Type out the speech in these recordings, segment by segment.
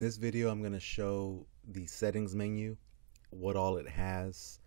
this video I'm going to show the settings menu, what all it has,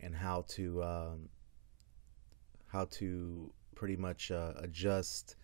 and how to um, how to pretty much uh, adjust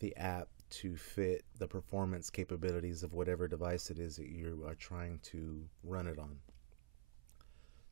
the app to fit the performance capabilities of whatever device it is that you are trying to run it on.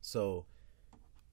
So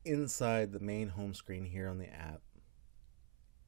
inside the main home screen here on the app,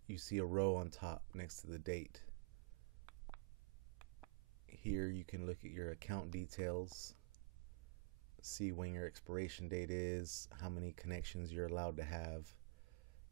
you see a row on top next to the date. Here you can look at your account details, see when your expiration date is, how many connections you're allowed to have,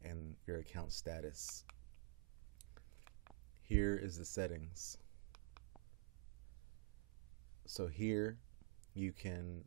and your account status. Here is the settings. So here you can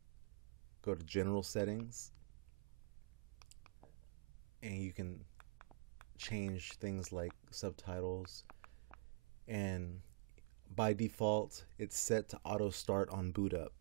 go to general settings and you can change things like subtitles and by default it's set to auto start on boot up.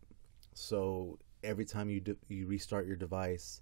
So every time you you restart your device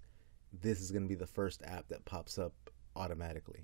this is going to be the first app that pops up automatically.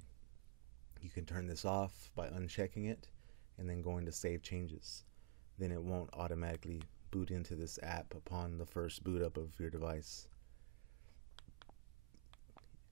You can turn this off by unchecking it and then going to save changes. Then it won't automatically boot into this app upon the first boot up of your device.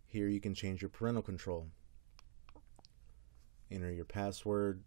Here you can change your parental control. Enter your password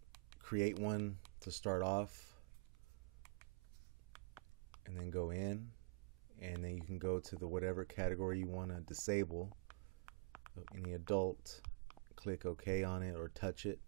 create one to start off and then go in and then you can go to the whatever category you want to disable. So any adult click OK on it or touch it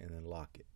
and then lock it.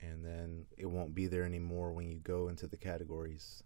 And then it won't be there anymore when you go into the categories.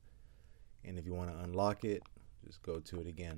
And if you want to unlock it just go to it again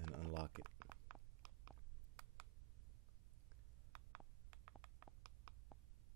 and unlock it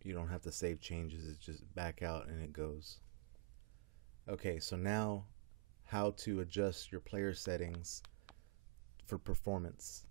you don't have to save changes it's just back out and it goes. Okay so now how to adjust your player settings for performance.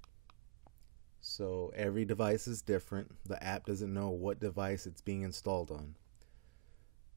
So every device is different. The app doesn't know what device it's being installed on.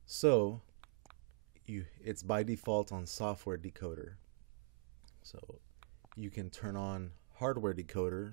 So you it's by default on software decoder. So you can turn on hardware decoder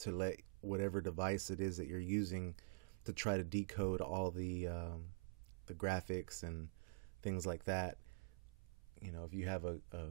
to let whatever device it is that you're using to try to decode all the um, the graphics and things like that. You know, if you have a, a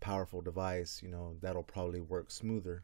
powerful device, you know that'll probably work smoother.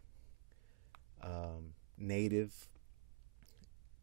Um, native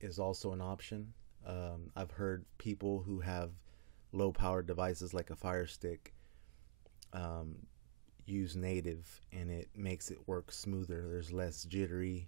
is also an option. Um, I've heard people who have low powered devices like a Fire Stick um, use native and it makes it work smoother. There's less jittery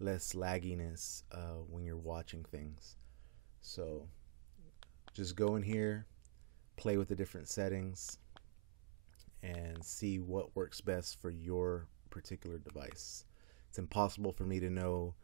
less lagginess uh, when watching things. So just go in here, play with the different settings, and see what works best for your particular device. It's impossible for me to know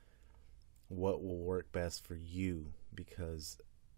what will work best for you because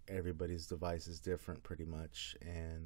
everybody's device is different pretty much and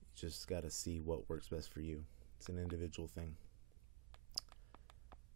you just got to see what works best for you. It's an individual thing.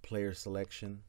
Player selection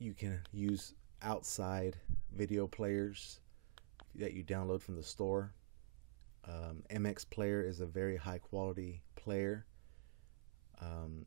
you can use outside video players that you download from the store. Um, MX Player is a very high quality player. Um,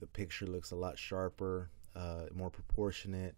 the picture looks a lot sharper, uh, more proportionate,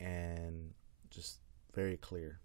and just very clear.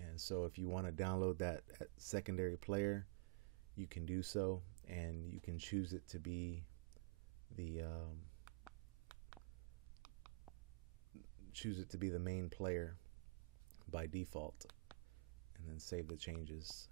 And so, if you want to download that secondary player, you can do so, and you can choose it to be the um, choose it to be the main player by default and then save the changes.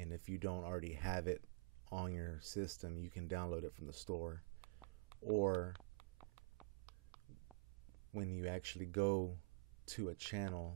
And if you don't already have it on your system, you can download it from the store. Or when you actually go to a channel,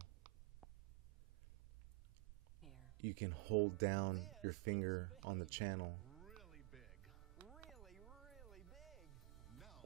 you can hold down your finger on the channel.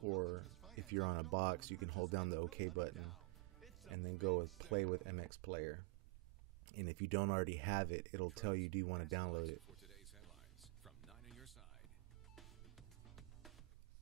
Or if you're on a box, you can hold down the OK button and then go with play with MX Player. And if you don't already have it, it'll tell you do you want to download it.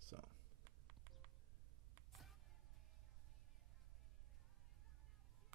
So.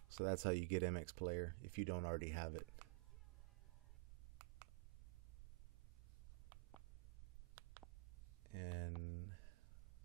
So that's how you get MX Player if you don't already have it.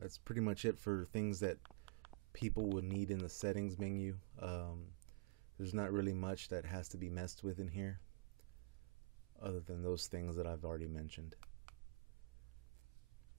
That's pretty much it for things that people would need in the settings menu. Um, there's not really much that has to be messed with in here other than those things that I've already mentioned.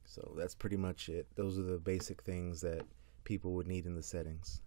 So that's pretty much it. Those are the basic things that people would need in the settings.